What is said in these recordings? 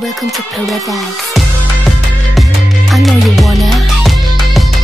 Welcome to paradise. I know you wanna.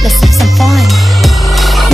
Let's have some fun.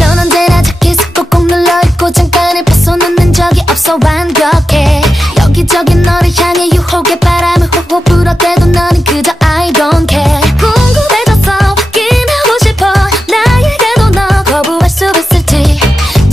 넌 언제나 자켓을 꼭꼭 눌러입고 잠깐을 벗어놓는 적이 없어 완벽해 여기저기 너를 향해 유혹의 바람을 호호 불어대도 너는 그저 I don't care 궁금해져서 확인하고 싶어 나에게도 너 거부할 수 있을지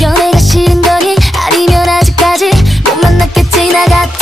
연애가 싫은 거니 아니면 아직까지 못 만났겠지 나같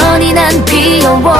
네 시선이 난 귀여워.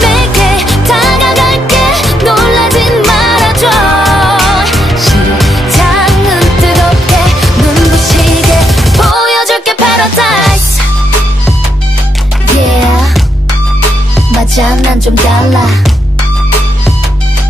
내게 다가갈게. 놀라진 말아줘. 시장은 뜨겁게 눈부시게 보여줄게 paradise. Yeah. 맞아 난 좀 달라.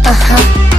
Uh-huh.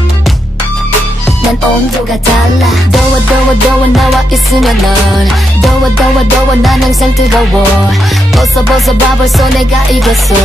난 온도가 달라. 더워 더워 더워 나와 있으면 넌. 더워 더워 더워 난 항상 뜨거워. 벗어 벗어 봐 벌써 내가 이겼어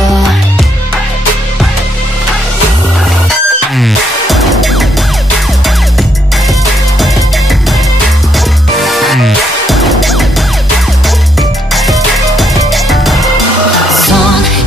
손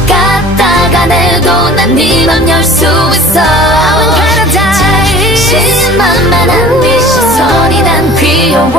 갖다가 내도 난네맘 열 수 있어. 자신 만만한 네 시선이 난 귀여워.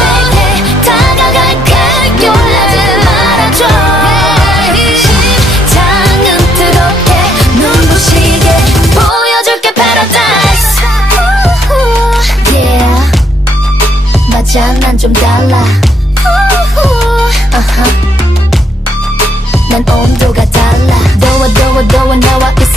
내게 다가갈게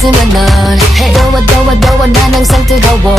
있으면 넌 더워 더워 더워 난 항상 뜨거워.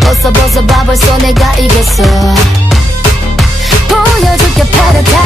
벗어 벗어 봐 벌써 내가 이겼어. 보여줄게 paradise